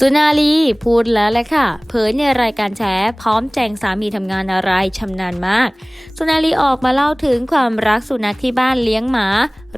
สุนารีพูดแล้วแหละค่ะ เผยในรายการแฉพร้อมแจงสามีทำงานอะไรชำนาญมาก สุนารีออกมาเล่าถึงความรักสุนัขที่บ้านเลี้ยงหมา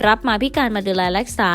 รับมาพิการมาดูแลรักษา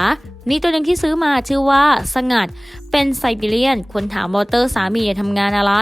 มีตัวหนึ่งที่ซื้อมาชื่อว่าสงัด เป็นไซบีเรียน คนถามมอเตอร์สามีทำงานอะไร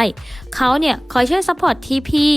เขาเนี่ยคอยช่วยซัพพอร์ตที่พี่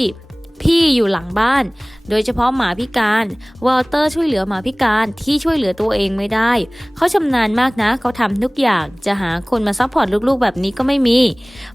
พี่อยู่หลังบ้าน โดยเฉพาะหมาพิการวอลเตอร์ช่วยเหลือหมาพิการที่ช่วยเหลือตัวเองไม่ได้ เขาชำนาญมากนะ เขาทำทุกอย่างจะหาคนมาซัพพอร์ตลูกๆ แบบนี้ก็ไม่มี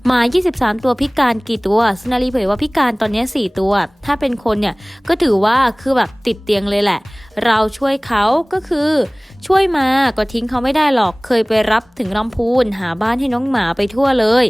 หมา 23 ตัวพิการกี่ตัวสนารีเผยว่าพิการตอนนี้ 4 ตัว ถ้าเป็นคนเนี่ยก็ถือว่าคือแบบติดเตียงเลยแหละ เราช่วยเขาก็คือช่วยมาก็ทิ้งเขาไม่ได้หรอกเคยไปรับถึงลำพูนหาบ้านให้น้องหมาไปทั่วเลย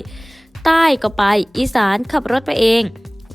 ใต้ก็ไป อีสานขับรถไปเอง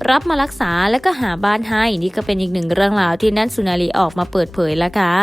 รับมารักษาแล้วก็หาบ้านให้ นี่ก็เป็นอีกหนึ่งเรื่องราวที่นันสุนารีออกมาเปิดเผยแล้วค่ะ